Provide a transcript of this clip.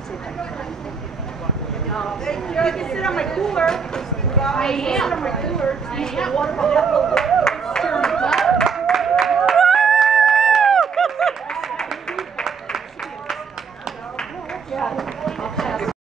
You can sit on my cooler. I am. Sit on my cooler. Water bottle. Yeah.